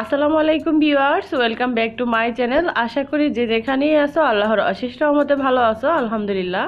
আসসালামু আলাইকুম viewers, welcome back to my channel. আশা করি যে যেখানেই আছো, আল্লাহর অশেষ রহমতে ভালো আছো, আলহামদুলিল্লাহ।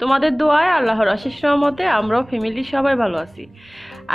তোমাদের দোয়ায় আল্লাহর অশেষ রহমতে আমরাও ফ্যামিলি সবাই ভালো আছি।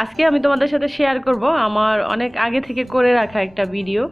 আজকে আমি তোমাদের সাথে শেয়ার করব আমার অনেক আগে থেকে করে রাখা একটা ভিডিও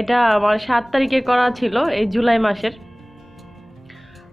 এটা আমার সাত তারিখে করা ছিল, এই জুলাই মাসের।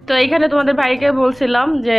তো এইখানে তোমাদের ভাইকে বলছিলাম যে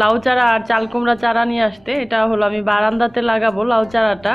লাউ চারা আর চাল কুমড়া চারা নিয়ে আসতে। এটা হলো আমি বারান্দাতে লাগাবো লাউ চারাটা।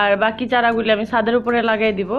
আর বাকি চারাগুলি আমি ছাদের উপরে লাগাই দিব।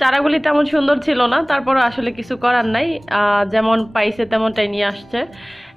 চারাগুলি তেমন সুন্দর ছিল না, তারপর আসলে কিছু করার নাই। যেমন পাইছে তেমনটাই নিয়ে আসছে।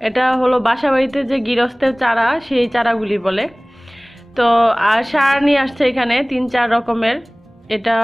এটা হলো বাসা বাড়িতে যে গৃহস্থের চারা, সেই চারাগুলি বলে। তো, আর সার নিয়ে আসছে এখানে তিন চার রকমের। এটা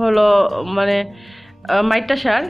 হলো মানে মাইটা সার,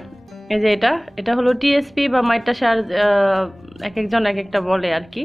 এই যে এটা। এটা হলো টিএসপি বা মাইটা সার এক একজন এক একটা বলে আর কি।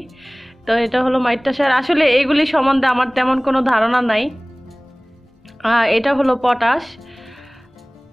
তো, এটা হলো মাইটা সার। আসলে এইগুলি সম্বন্ধে আমার তেমন কোনো ধারণা নাই। এটা হলো পটাশ।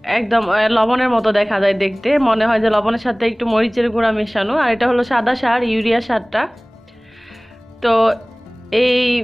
একদম লবণের মতো দেখা যায় দেখতে। মনে হয় যে লবণের সাথে একটু মরিচের গুঁড়া মেশানো। আর এটা হলো সাদা সার, ইউরিয়া সারটা। তো এই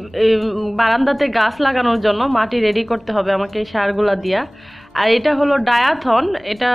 বারান্দাতে গাছ লাগানোর জন্য মাটি রেডি করতে হবে আমাকে এই সারগুলা দিয়া। আর এটা হলো ডায়াথন। এটা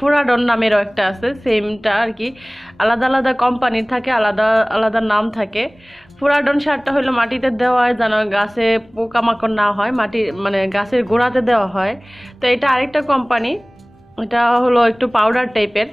ফুরাডন নামেরও একটা আছে। সেমটা আর কি। আলাদা আলাদা কোম্পানির থাকে, আলাদা আলাদা নাম থাকে। ফুরাডন সারটা হলো মাটিতে দেওয়া হয় যেন গাছে পোকামাকড় না হয়, মাটি মানে গাছের গোড়াতে দেওয়া হয়। তো এটা আরেকটা কোম্পানি এটা হলো একটু পাউডার টাইপের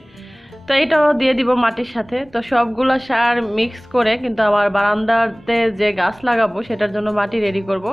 তো এটাও দিয়ে দিব মাটির সাথে। তো সবগুলো সার মিক্স করে কিন্তু আমার বারান্দাতে যে গাছ লাগাবো সেটার জন্য মাটি রেডি করব।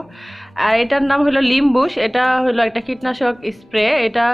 আর এটার নাম হলো লিম্বুস এটা হলো একটা কীটনাশক স্প্রে এটা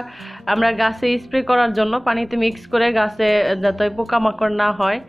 আমরা গাছে স্প্রে করার জন্য পানিতে মিক্স করে গাছে যাতে পোকামাকড় না হয়।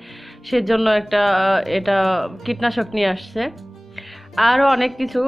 সেজন্য একটা এটা কীটনাশক নিয়ে আসছে। আরও অনেক কিছু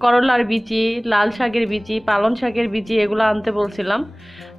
করলার বিচি, লাল শাকের বিচি পালন শাকের বিচি, এগুলো আনতে বলছিলাম।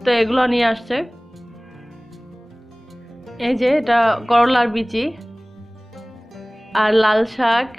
তো এগুলো নিয়ে আসছে। এই যে এটা করলার বিচি আর লাল শাক।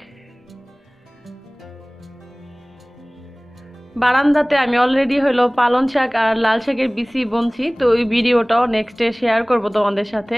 বারান্দাতে আমি অলরেডি হলো পালন শাক আর লাল শাকের বিচি বুনছি, তো ওই ভিডিওটাও নেক্সটে শেয়ার করব তোমাদের সাথে।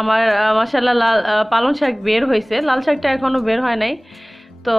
আমার মাসাল্লাহ লাল পালন পালং শাক বের হয়েছে। লাল শাকটা এখনও বের হয় নাই। তো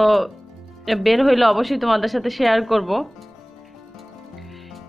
বের হইলে অবশ্যই তোমাদের সাথে শেয়ার করব।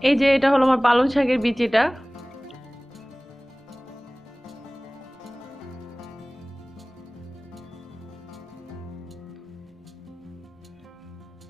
এই যে এটা হলো আমার পালন শাকের বিচিটা।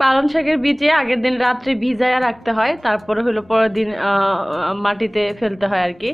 পালং শাকের বীজে আগের দিন রাত্রে ভিজায়া রাখতে হয়, তারপরে হলো পরের দিন মাটিতে ফেলতে হয় আর কি।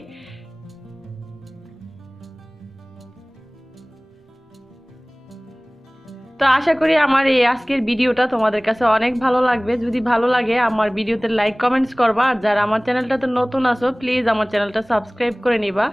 তো আশা করি আমার এই আজকের ভিডিওটা তোমাদের কাছে অনেক ভালো লাগবে। যদি ভালো লাগে, আমার ভিডিওতে লাইক কমেন্টস করবা। আর যারা আমার চ্যানেলটাতে নতুন আসো প্লিজ আমার চ্যানেলটা সাবস্ক্রাইব করে নিবা।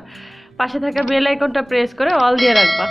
পাশে থাকা বেল আইকনটা প্রেস করে অল দিয়ে রাখবা।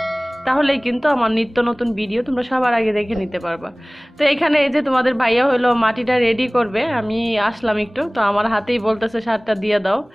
তাহলেই কিন্তু আমার নিত্য নতুন ভিডিও তোমরা সবার আগে দেখে নিতে পারবা। তো এখানে এই যে তোমাদের ভাইয়া হলো, মাটিটা রেডি করবে, আমি আসলাম একটু। তো আমার হাতেই বলতেছে, সারটা দিয়ে দাও।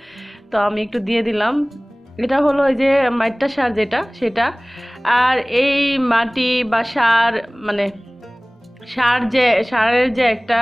তো আমি একটু দিয়ে দিলাম। এটা হলো এই যে মাটিটা সার যেটা, সেটা। আর এই মাটি বা সার মানে সার যে, সারের যে একটা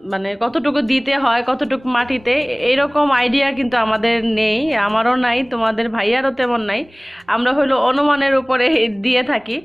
মানে কতটুকু দিতে হয়, কতটুকু মাটিতে, এরকম আইডিয়া কিন্তু আমাদের নেই, আমারও নাই, তোমাদের ভাইয়ারও তেমন নাই। আমরা হলো অনুমানের উপরে দিয়ে থাকি।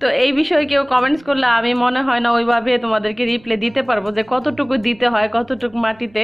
তো এই বিষয়ে কেউ কমেন্টস করলে আমি মনে হয় না ওইভাবে তোমাদেরকে রিপ্লাই দিতে পারব যে কতটুকু দিতে হয়, কতটুকু মাটিতে।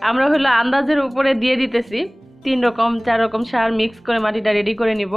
আমরা হলো আন্দাজের উপরে দিয়ে দিতেছি। তিন রকম, চার রকম সার মিক্স করে মাটিটা রেডি করে নিব।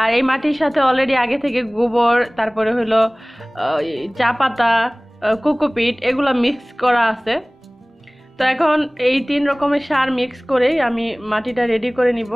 আর এই মাটির সাথে অলরেডি আগে থেকে গোবর, তারপরে হলো চা পাতা কোকোপিট, এগুলো মিক্স করা আছে। তো এখন এই তিন রকমের সার মিক্স করেই আমি মাটিটা রেডি করে নিব।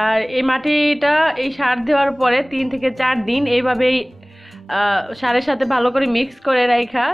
আর এই মাটিটা এই সার দেওয়ার পরে তিন থেকে চার দিন এইভাবেই সারের সাথে ভালো করে মিক্স করে রাইখা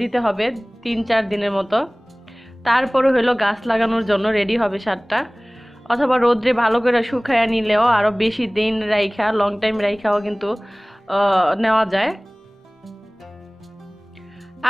দিতে হবে তিন চার দিনের মতো। তারপরে হলো গাছ লাগানোর জন্য রেডি হবে সারটা। অথবা রোদ্রে ভালো করে শুকায়া নিলেও আরও বেশি দিন রাইখা লং টাইম রাইখাও কিন্তু নেওয়া যায়।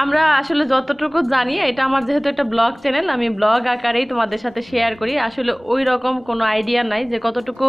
আমরা আসলে যতটুকু জানি, এটা আমার যেহেতু একটা ব্লগ চ্যানেল আমি ব্লগ আকারেই তোমাদের সাথে শেয়ার করি। আসলে ওই রকম কোনো আইডিয়া নাই যে কতটুকু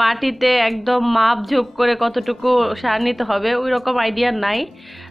মাটিতে একদম মাপ ঝোপ করে কতটুকু সার নিতে হবে, ওই রকম আইডিয়া নাই।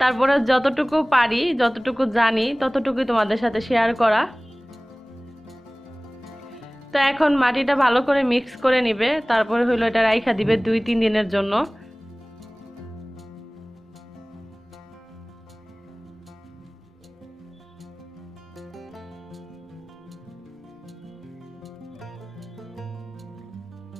তারপরে যতটুকু পারি, যতটুকু জানি, ততটুকুই তোমাদের সাথে শেয়ার করা। তো এখন মাটিটা ভালো করে মিক্স করে নিবে, তারপরে হইল এটা রাইখা দিবে দুই, তিন দিনের জন্য।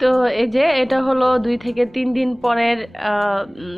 তো এই যে এটা হলো দুই থেকে তিন দিন পরের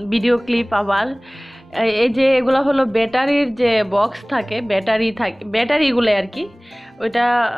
ভিডিও ক্লিপ আবার। এই- যে এগুলো হলো ব্যাটারির যে বক্স থাকে, ব্যাটারি থাকে, ব্যাটারিগুলো আর কি, ওইটা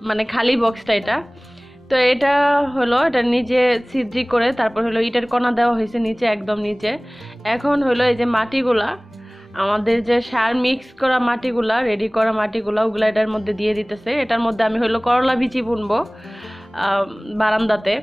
মানে খালি বক্সটা এটা। তো এটা হলো, এটা নিচে ছিদ্রি করে তারপর হলো ইটের কণা দেওয়া হয়েছে নিচে, একদম নিচে। এখন হলো এই যে মাটিগুলা, আমাদের যে সার মিক্স করা মাটিগুলা রেডি করা মাটিগুলা, ওগুলা এটার মধ্যে দিয়ে দিতেছে। এটার মধ্যে আমি হলো করলা বিচি বুনবো। বারান্দাতে।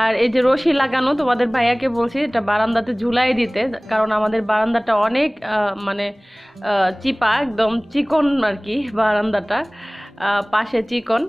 আর এই যে রশি লাগানো, তোমাদের ভাইয়াকে বলছি, এটা বারান্দাতে ঝুলাই দিতে, কারণ আমাদের বারান্দাটা অনেক মানে চিপা, একদম চিকন আর কি বারান্দাটা পাশে চিকন।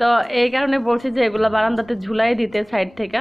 তো এই কারণে বলছি যে এগুলো বারান্দাতে ঝুলাই দিতে সাইড থেকে।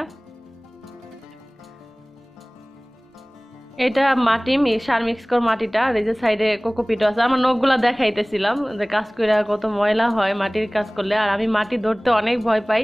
এটা মাটি সার মিক্স কর মাটিটা, আর এই যে সাইডে কোকোপিটো আছে। আমার নখগুলা দেখাইতেছিলাম, যে কাজ করে কত ময়লা হয় মাটির কাজ করলে। আর আমি মাটি ধরতে অনেক ভয় পাই।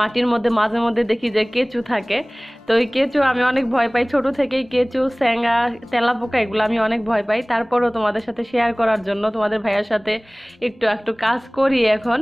মাটির মধ্যে মাঝে মধ্যে দেখি যে কেঁচু থাকে। তো ওই কেঁচু আমি অনেক ভয় পাই। ছোট থেকেই কেঁচু স্যাঙ্গা তেলাপোকা এগুলো আমি অনেক ভয় পাই। তারপরও তোমাদের সাথে শেয়ার করার জন্য তোমাদের ভাইয়ার সাথে একটু একটু কাজ করি এখন।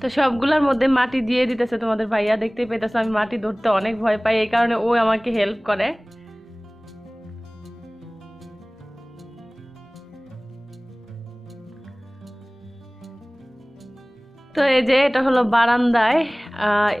তো সবগুলোর মধ্যে মাটি দিয়ে দিতেছে তোমাদের ভাইয়া, দেখতেই পেতেছে আমি মাটি ধরতে অনেক ভয় পাই, এই কারণে ও আমাকে হেল্প করে। তো এই যে এটা হলো বারান্দায়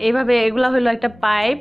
এইভাবে এগুলা হলো একটা পাইপ।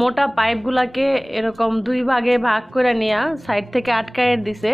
মোটা পাইপগুলাকে এরকম দুই ভাগে ভাগ করে নিয়ে, সাইড থেকে আটকায় দিছে।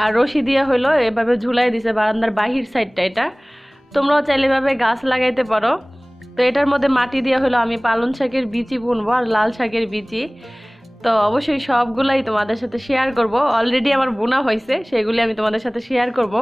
আর রশি দিয়ে হলো এভাবে ঝুলাই দিছে বারান্দার বাহির সাইডটা এটা। তোমরাও চাইলে এভাবে গাছ লাগাইতে পারো। তো এটার মধ্যে মাটি দিয়ে হলো আমি পালন শাকের বিচি বুনবো আর লাল শাকের বিচি। তো অবশ্যই সবগুলাই তোমাদের সাথে শেয়ার করব। অলরেডি আমার বোনা হয়েছে, সেগুলি আমি তোমাদের সাথে শেয়ার করব।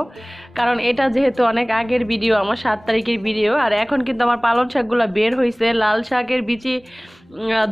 কারণ এটা যেহেতু অনেক আগের ভিডিও আমার সাত তারিখের ভিডিও আর এখন কিন্তু আমার পালন শাকগুলো বের হয়েছে। লাল শাকের বিচি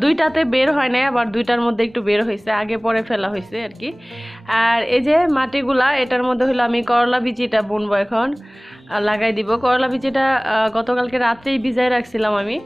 দুইটাতে বের হয় না আবার দুইটার মধ্যে একটু বের হয়েছে, আগে পরে ফেলা হয়েছে আর কি। আর এই যে মাটিগুলা, এটার মধ্যে হলো আমি করলা বিচিটা বুনবো এখন। লাগাই দিব। করলা বিচিটা গতকালকে রাত্রেই ভিজাই রাখছিলাম আমি।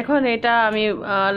এখন এটা আমি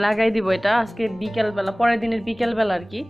লাগাই দিব এটা। আজকে বিকেলবেলা, পরের দিনের বিকেলবেলা আর কি।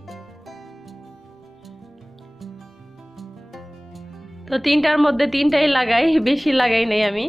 তো তিনটার মধ্যে তিনটাই লাগাই, বেশি লাগাই নেই আমি।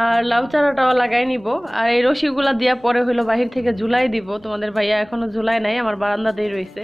আর লাউ চারাটাও লাগাই নিব। আর এই রশিগুলা দিয়া পরে হইল বাহির থেকে ঝুলাই দিব। তোমাদের ভাইয়া এখনও ঝুলাই নাই, আমার বারান্দাতেই রয়েছে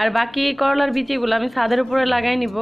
আর বাকি করলার বিচিগুলো আমি ছাদের উপরে লাগাই নিব।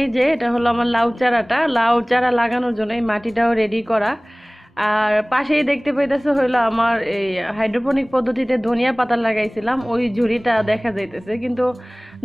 এই যে, এটা হলো আমার লাউ চারাটা। লাউ চারা লাগানোর জন্য এই মাটিটাও রেডি করা। আর পাশেই দেখতে পাইতেছে হইল আমার এই হাইড্রোপনিক পদ্ধতিতে ধনিয়া পাতা লাগাইছিলাম, ওই ঝুড়িটা দেখা যাইতেছে। কিন্তু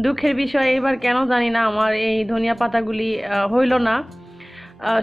দুঃখের বিষয় এবার কেন জানি না আমার এই ধনিয়া পাতাগুলি হইল না।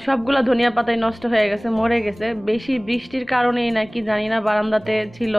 সবগুলা ধনিয়া পাতাই নষ্ট হয়ে গেছে, মরে গেছে। বেশি বৃষ্টির কারণেই নাকি জানি না বারান্দাতে ছিল।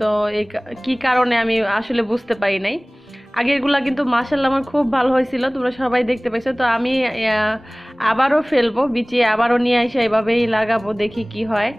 তো এই কি কারণে আমি আসলে বুঝতে পারি নাই। আগেরগুলা কিন্তু মাসাল্লাহ আমার খুব ভালো হয়েছিল, তোমরা সবাই দেখতে পাইছো। তো আমি আবারও ফেলব, বিচিয়ে আবারও নিয়ে এসে এভাবেই লাগাবো, দেখি কি হয়।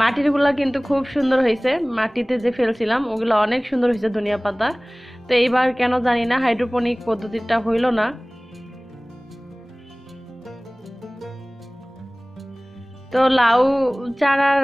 মাটিরগুলা কিন্তু খুব সুন্দর হয়েছে, মাটিতে যে ফেলছিলাম, ওগুলো অনেক সুন্দর হয়েছে ধনিয়া পাতা। তো এইবার কেন জানি না, হাইড্রোপনিক পদ্ধতিটা হইল না। তো লাউ চারার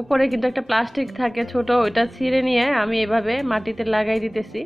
উপরে কিন্তু একটা প্লাস্টিক থাকে ছোট, ওইটা ছিঁড়ে নিয়ে আমি এভাবে মাটিতে লাগাই দিতেছি।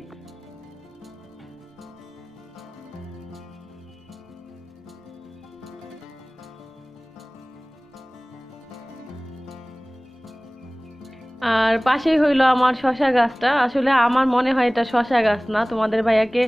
আর পাশেই হইল আমার শশা গাছটা। আসলে আমার মনে হয় এটা শশা গাছ না। তোমাদের ভাইয়াকে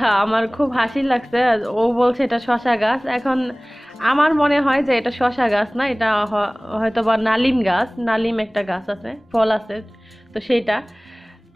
হ্যাঁ, আমার খুব হাসি লাগছে। ও বলছে এটা শশা গাছ। এখন আমার মনে হয় যে এটা শশা গাছ না এটা হয়তো বা নালিম গাছ। নালিম একটা গাছ আছে ফল আছে তো সেইটা।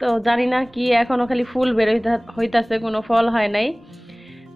তো জানি না কি এখনও খালি ফুল বের হইতাছে কোনো ফল হয় নাই।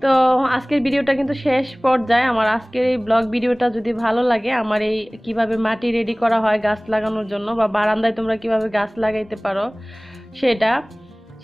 তো আজকের ভিডিওটা কিন্তু শেষ পর্যায়ে। আমার আজকের এই ব্লগ ভিডিওটা যদি ভালো লাগে, আমার এই কীভাবে মাটি রেডি করা হয় গাছ লাগানোর জন্য বা বারান্দায় তোমরা কীভাবে গাছ লাগাইতে পারো সেটা,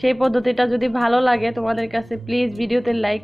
সেই পদ্ধতিটা যদি ভালো লাগে তোমাদের কাছে প্লিজ ভিডিওতে লাইক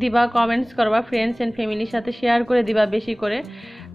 দিবা কমেন্টস করবা ফ্রেন্ডস অ্যান্ড ফ্যামিলির সাথে শেয়ার করে দিবা বেশি করে।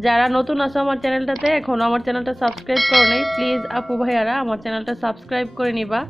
যারা নতুন আছো আমার চ্যানেলটাতে এখনও আমার চ্যানেলটা সাবস্ক্রাইব করো নেই প্লিজ আপু ভাইয়ারা আমার চ্যানেলটা সাবস্ক্রাইব করে নিবা।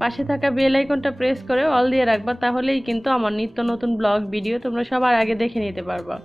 পাশে থাকা বেল আইকনটা প্রেস করে অল দিয়ে রাখবা, তাহলেই কিন্তু আমার নিত্য নতুন ব্লগ ভিডিও তোমরা সবার আগে দেখে নিতে পারবা।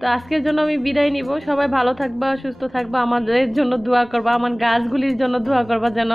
তো আজকের জন্য আমি বিদায় নিব। সবাই ভালো থাকবা, সুস্থ থাকবা, আমাদের জন্য দোয়া করবা, আমার গাছগুলির জন্য দোয়া করবা যেন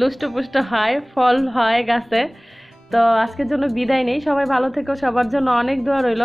লুষ্টপুষ্ট হয়, ফল হয় গাছে। তো আজকের জন্য বিদায় নেই। সবাই ভালো থেকো, সবার জন্য অনেক দোয়া রইল।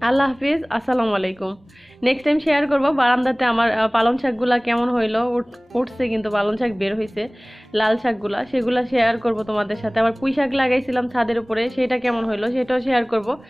আল্লাহ হাফিজ, আসসালামু আলাইকুম। নেক্সট টাইম শেয়ার করব বারান্দাতে আমার পালং শাকগুলা কেমন হইল। উঠ- উঠছে কিন্তু পালং শাক বের হয়েছে লাল শাকগুলা। সেগুলা শেয়ার করব তোমাদের সাথে। আবার পুঁই শাক লাগাইছিলাম ছাদের উপরে, সেটা কেমন হইল সেটাও শেয়ার করব।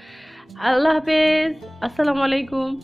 আল্লাহ হাফেজ, আসসালামু আলাইকুম।